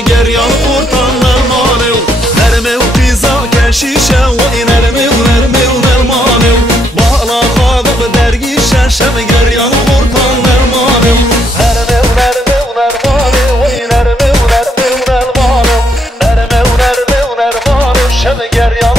شب گریان قرطان نرمانه نرمه و پیزا کشیشه و این نرمه و نرمه و نرمانه بالا خواب به درگیشه شب گریان قرطان نرمانه نرمه و نرمه و نرمانه و این نرمه و نرمه و نرمانه نرمه و نرمه و نرمانه شب گریان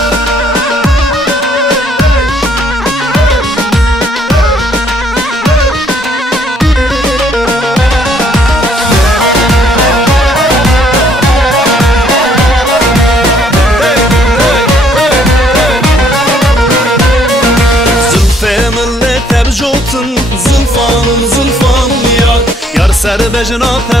Treasure North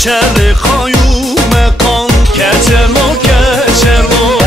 کچل خایوم قان کچل ما کچل ما.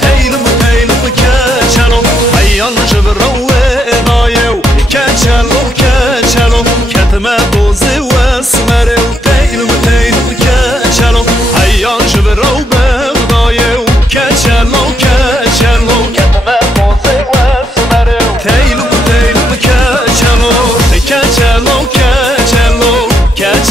تیرم تیرم کچلم ایان جب رو ادایو کچلم کچلم کتم بوزی و اسمرو تیرم تیرم کچلم ایان جب رو بغدایو کچلم کچلم کتم بوزی و اسمرو تیرم تیرم کچلم کچلم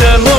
to